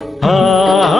ఆ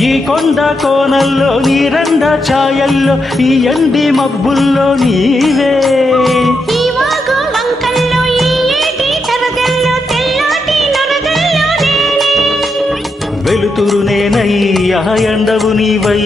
ఈ కొండ కోనల్లో నీరండ ఛాయల్లో ఈ ఎండి మబ్బుల్లో నీవే. నరగల్లో నేనే. వెలుతురు నేనయ్యా ఎండవు నీవై.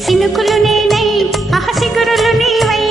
సినుకులు నేనై అహసిగురులు నీవై.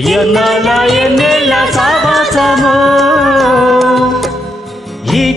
ఎన్నాళ్ళ ఎన్నేళ్ళ సావాసము.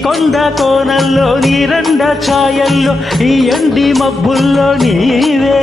కొండ కోనల్లో నీరండ ఛాయల్లో ఈ ఎండి మబ్బుల్లో నీవే.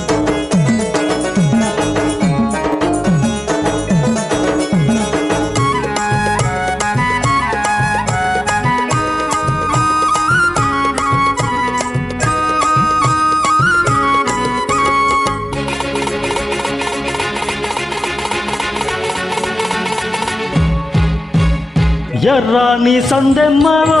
ఎర్రాని సందెమ్మవో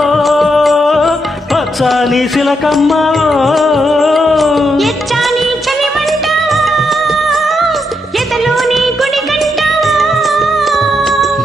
పచ్చాని శిలకమ్మవో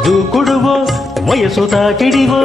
దూకుడువో వయసు తాకిడివో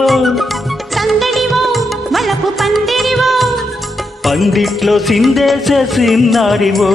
పందిట్లో సిందేసే సిన్నారివో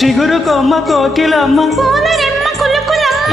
చిగురు కొమ్మ కోకిలమ్మ.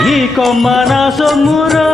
ఈ కొమ్మ నా సొమ్మురో.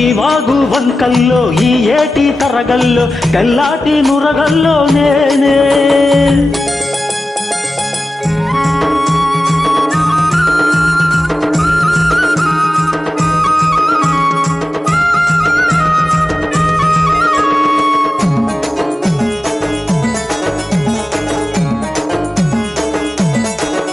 ఈ వాగు వంకల్లో ఈ ఏటి తరగల్లో తెల్లాటి నురగల్లో నేనే.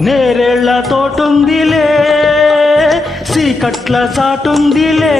నేరేళ్ళ తోటుందిలే సీకట్ల సాటుందిలే.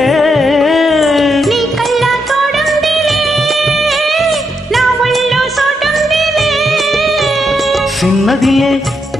చిన్నదిలే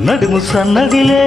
నడుము సన్నదిలే.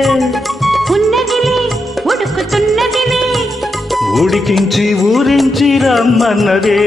ఉన్నదిలే ఉడుకుతున్నదిలే. ఉడికించి ఊరించి రమ్మన్నదే.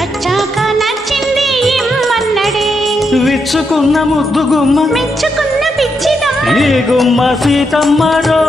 వచ్చాక నచ్చింది ఇమ్మన్నడే. విచ్చుకున్న ముద్దు గుమ్మ మెచ్చుకున్న ఈ గుమ్మ సీతమ్మరో.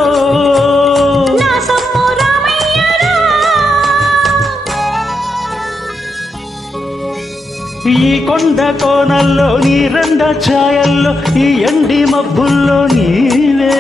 ఈ కొండ కోనల్లో నీ రెండ ఛాయల్లో ఈ ఎండి మబ్బుల్లో నీవే.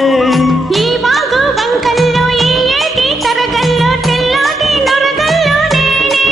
నొరగల్లో నేనే.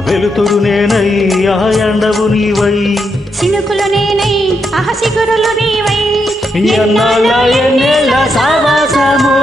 వెలుతురు నేనయ్యా ఎండవు నీవై. సినుకులు నేనై అహసిగురులు నీవై. ఎన్నాళ్ళ ఎన్నేళ్ళ సావాసము.